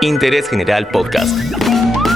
Interés General Podcast.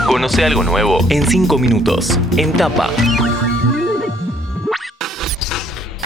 Conoce algo nuevo en 5 minutos. En tapa.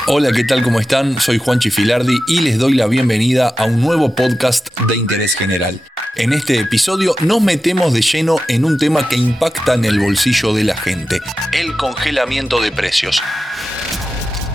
Hola, ¿qué tal? ¿Cómo están? Soy Juan Chifilardi y les doy la bienvenida a un nuevo podcast de interés general. En este episodio nos metemos de lleno en un tema que impacta en el bolsillo de la gente, el congelamiento de precios.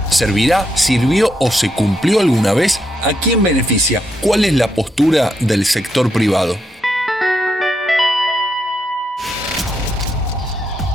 ¿Servirá, sirvió o se cumplió alguna vez? ¿A quién beneficia? ¿Cuál es la postura del sector privado?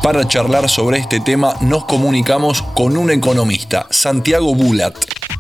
Para charlar sobre este tema nos comunicamos con un economista, Santiago Bulat.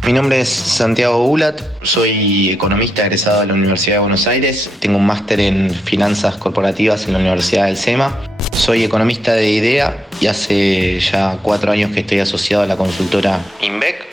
Mi nombre es Santiago Bulat, soy economista egresado de la Universidad de Buenos Aires, tengo un máster en finanzas corporativas en la Universidad del SEMA, soy economista de IDEA y hace ya cuatro años que estoy asociado a la consultora INVEC.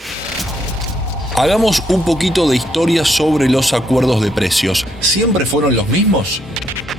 Hagamos un poquito de historia sobre los acuerdos de precios. ¿Siempre fueron los mismos?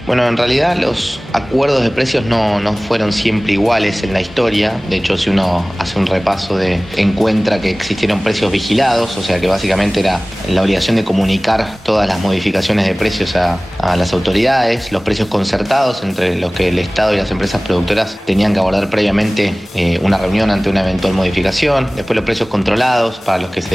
Bueno, en realidad los acuerdos de precios no, no, fueron siempre iguales en la historia. De hecho, si uno hace un repaso de encuentra que existieron precios vigilados, o sea que básicamente era la obligación de comunicar todas las modificaciones de precios a, a las autoridades, los precios concertados entre los que el Estado y las empresas productoras tenían que abordar previamente eh, una reunión ante una eventual modificación, después los precios controlados para los que se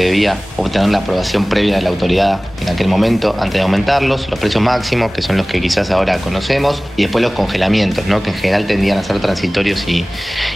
debía obtener la aprobación previa de la autoridad en aquel momento antes de aumentarlos, los precios máximos, que son los que quizás ahora conocemos, y después los congelamientos, ¿no? que en general tendían a ser transitorios y,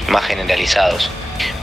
más generalizados.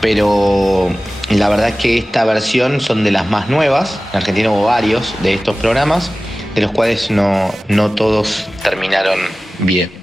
Pero la verdad es que esta versión son de las más nuevas. En Argentina hubo varios de estos programas, de los cuales no, no todos terminaron bien.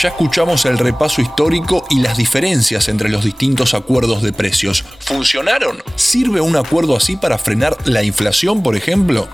Ya escuchamos el repaso histórico y las diferencias entre los distintos acuerdos de precios. ¿Funcionaron? ¿Sirve un acuerdo así para frenar la inflación, por ejemplo?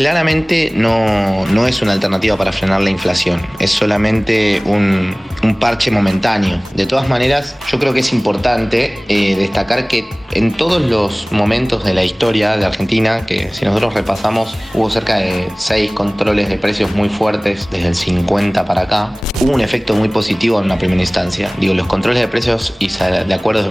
Claramente no, no, es una alternativa para frenar la inflación, es solamente un, un parche momentáneo. De todas maneras, yo creo que es importante eh, destacar que en todos los momentos de la historia de Argentina, que si nosotros repasamos, hubo cerca de seis controles de precios muy fuertes desde el 50 para acá, hubo un efecto muy positivo en una primera instancia. Digo, los controles de precios y de acuerdos de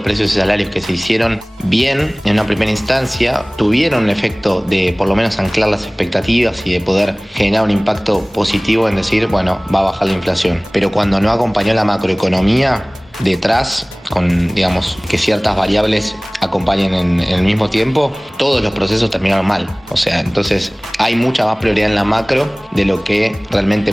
precios y salarios que se hicieron bien en una primera instancia tuvieron un efecto de por lo menos anclar las expectativas y de poder generar un impacto positivo en decir, bueno, va a bajar la inflación. Pero cuando no acompañó la macroeconomía, detrás, con digamos que ciertas variables acompañen en, en, el mismo tiempo, todos los procesos terminaron mal. O sea, entonces hay mucha más prioridad en la macro de lo que realmente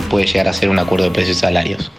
puede llegar a ser un acuerdo de precios y salarios.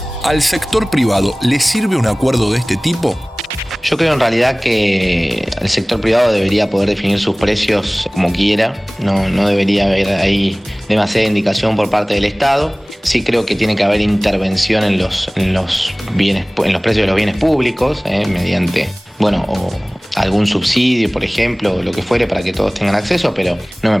¿Al sector privado le sirve un acuerdo de este tipo? Yo creo en realidad que el sector privado debería poder definir sus precios como quiera, no, no debería haber ahí demasiada indicación por parte del Estado. Sí creo que tiene que haber intervención en los, en los, bienes, en los precios de los bienes públicos, eh, mediante, bueno, o algún subsidio, por ejemplo, o lo que fuere, para que todos tengan acceso, pero no me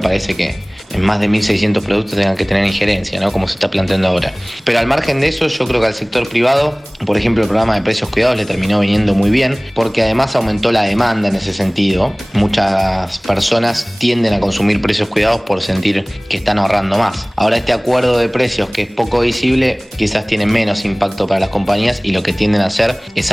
parece que, en más de 1.600 productos tengan que tener injerencia, ¿no? como se está planteando ahora. Pero al margen de eso, yo creo que al sector privado, por ejemplo, el programa de precios cuidados le terminó viniendo muy bien, porque además aumentó la demanda en ese sentido. Muchas personas tienden a consumir precios cuidados por sentir que están ahorrando más. Ahora este acuerdo de precios que es poco visible, quizás tiene menos impacto para las compañías y lo que tienden a hacer es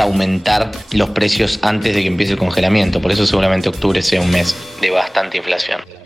aumentar los precios antes de que empiece el congelamiento. Por eso seguramente octubre sea un mes de bastante inflación.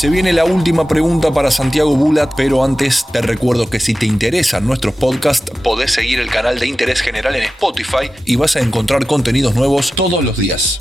Se viene la última pregunta para Santiago Bulat, pero antes te recuerdo que si te interesan nuestros podcasts, podés seguir el canal de Interés General en Spotify y vas a encontrar contenidos nuevos todos los días.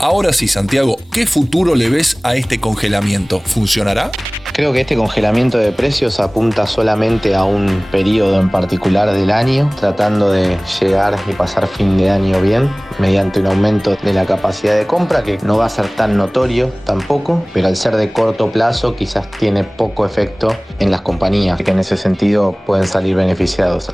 Ahora sí, Santiago, ¿qué futuro le ves a este congelamiento? ¿Funcionará? Creo que este congelamiento de precios apunta solamente a un periodo en particular del año, tratando de llegar y pasar fin de año bien, mediante un aumento de la capacidad de compra, que no va a ser tan notorio tampoco, pero al ser de corto plazo quizás tiene poco efecto en las compañías, que en ese sentido pueden salir beneficiados.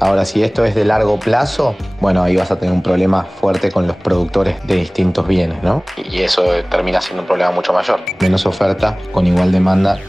Ahora, si esto es de largo plazo, bueno, ahí vas a tener un problema fuerte con los productores de distintos bienes, ¿no? Y eso termina siendo un problema mucho mayor. Menos oferta, con igual demanda,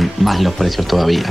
suben más los precios todavía.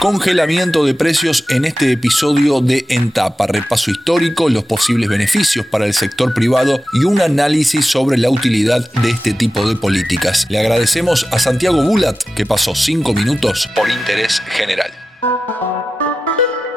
Congelamiento de precios en este episodio de Entapa, repaso histórico, los posibles beneficios para el sector privado y un análisis sobre la utilidad de este tipo de políticas. Le agradecemos a Santiago Bulat que pasó 5 minutos por interés general.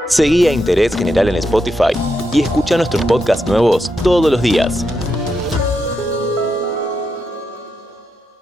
Seguí a Interés General en Spotify y escucha nuestros podcasts nuevos todos los días.